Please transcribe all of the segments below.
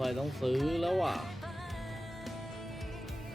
สัยต้องซื้อแล้วว่ะ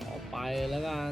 ขอไปแล้วกัน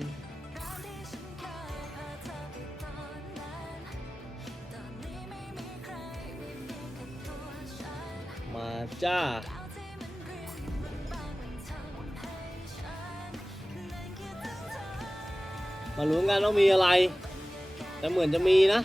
มาจ้ามาลุ้นกันว่ามีอะไร แต่เหมือนจะมีนะ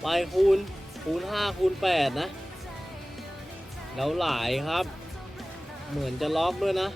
ไปคูณคูณห้าคูณแปดนะแล้วหลายครับ เหมือนจะล็อกด้วยนะ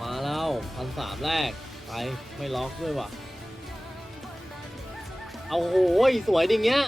มาแล้วพันสามแรก ไปไม่ล็อกด้วยว่ะ เอาโหยสวยดิเงี้ย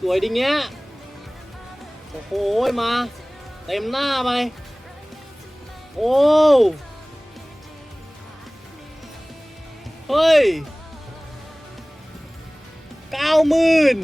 สวยดิเงี้ย โอ้โหมา เต็มหน้าไป โอ้เฮ้ยเก้าหมื่น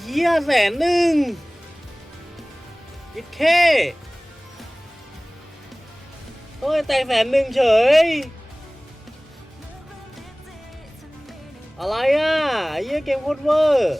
เยี่ยแสนหนึ่งยิดเคเฮ้ยแต่แสนหนึ่งเฉย อะไรอะเยี่ยเกมโคตรเวอร์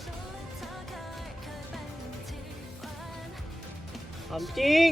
ทำจริง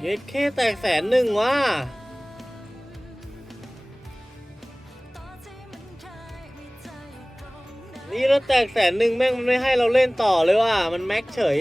เย็ดแค่แตกแสนหนึ่งว่ะ นี่เราแตกแสนหนึ่งแม่งมันไม่ให้เราเล่นต่อเลยว่ะมันแม็กเฉย